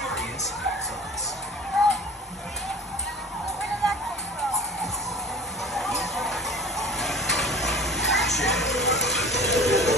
Experience excellence. Where